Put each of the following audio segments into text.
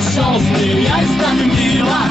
вошел, смеясь так мило,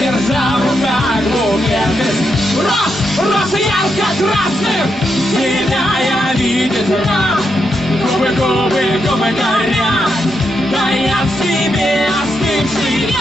держа в руках букет роз, роз ярко-красных, тебя я видеть рад. Губы, губы, губы горят, таят в себе остывший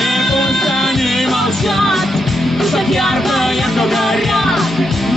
И пусть они молчат, так ярко, ярко горят,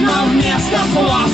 но вместо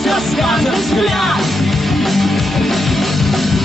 все скажет взгляд.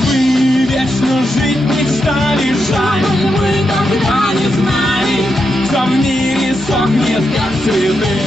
Вы вечно жить мечтали, жаль, мы тогда не знали, что в мире сохнет, как цветы.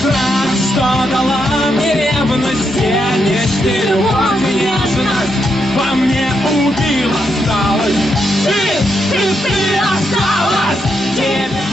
Страх, что дала мне ревность, все мечты, любовь и нежность, во мне убила сталость. Ты, ты, ты осталась, тебя.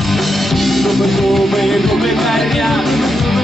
Губы, губы, губы горят,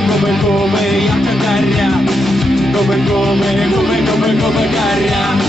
губы, губы, ярко горят. Губы, губы, губы, губы, губы горят.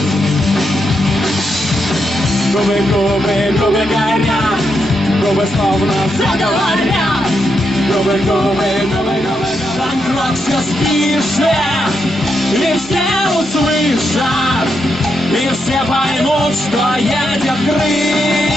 Губы, губы, губы горят. Губы словно заговорят. Губы, губы, губы, губы, Вокруг все стише, и все услышат, и все поймут, что едет крыша.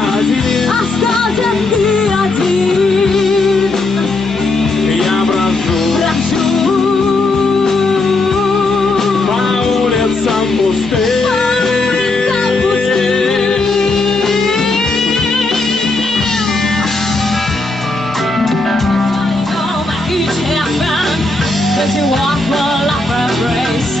To you walk well life a brace.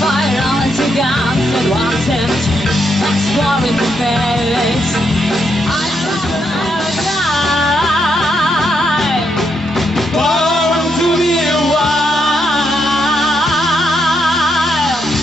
Fire on to God, so watch him.